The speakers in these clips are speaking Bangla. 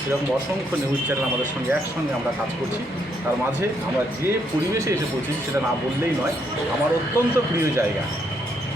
সেরকম অসংখ্য নিউজ চ্যানেল আমাদের সঙ্গে একসঙ্গে আমরা কাজ করছি। তার মাঝে আমরা যে পরিবেশে এসে পড়ছি সেটা না বললেই নয়, আমার অত্যন্ত প্রিয় জায়গা।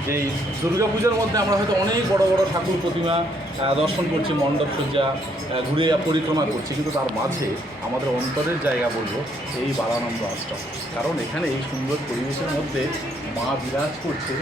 যে দুর্গাপূজার মধ্যে আমরা হয়তো অনেক বড় বড় ঠাকুর প্রতিমা দর্শন করছি মণ্ডপ সজ্জা ঘুরে পরিক্রমা করছি। কিন্তু তার মাঝে আমাদের অন্তরের জায়গা বলব এই বালানন্দ আশ্রম। কারণ এখানে এই সুন্দর পরিবেশের মধ্যে মা বিরাজ করছে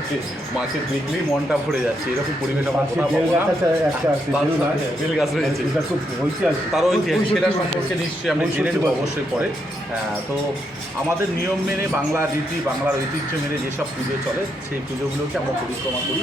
মাকে দেখলেই মনটা ভরে যাচ্ছে। এরকম পরিবেশ আমরা কোথাও পাবো না। বেল। বেল রয়েছে। খুব ঐতিহাসিক। সেটা সম্পর্কে নিশ্চয়ই আমি জেনে নেব অবশ্যই পরে। হ্যাঁ, তো আমাদের নিয়ম মেনে বাংলার রীতি বাংলার ঐতিহ্য মেনে যেসব পুজো চলে সেই পুজোগুলোকে আমরা পরিক্রমা করি।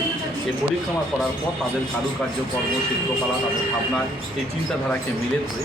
এই পরিক্রমা করার পর তাদের কারুকার্য কর্ম শিল্পকলা তাদের ভাবনা এই চিন্তাধারাকে মিলে ধরে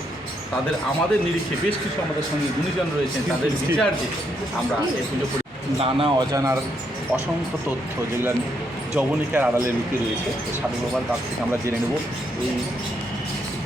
তাদের আমাদের নিরিখে বেশ কিছু আমাদের সঙ্গে গুণীজন রয়েছেন তাদের বিচার যে আমরা এই পুজো করি। নানা অজানার অসংখ্য তথ্য যেগুলো যবনিকার আড়ালে লুকিয়ে রয়েছে সাধু বাবার কাছ থেকে আমরা জেনে নেব। এই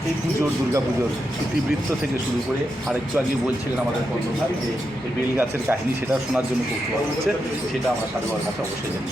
এই পুজোর দুর্গা পুজোর ইতিবৃত্ত থেকে শুরু করে আরেকটু আগে বলছিলেন আমাদের কর্মধার যে এই বেল গাছের কাহিনী সেটা শোনার জন্য কৌতূহল হচ্ছে সেটা আমরা সাধু বাবার কাছে অবশ্যই জানি।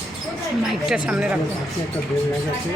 মাইকটা সামনে রাখো। পাশে একটা বেল গাছ আছে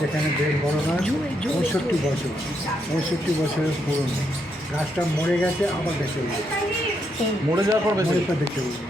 যেখানে বেল বড় গাছ পঁয়ষট্টি বছর পঁয়ষট্টি বছরের পুরনো। গাছটা মরে গেছে আবার বেঁচে উঠবে মরে যাওয়ার পর বেশি মরে পর উঠবে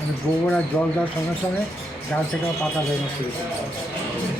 আমি গোবর আর জল দেওয়ার সঙ্গে সঙ্গে গাছ থেকে পাতা বেরোনো শুরু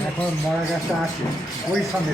এখন মরা গাছটা আছে ওই সঙ্গে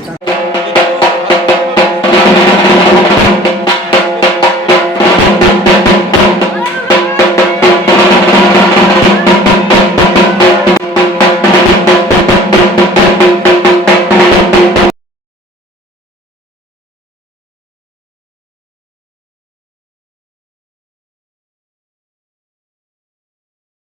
Thank you.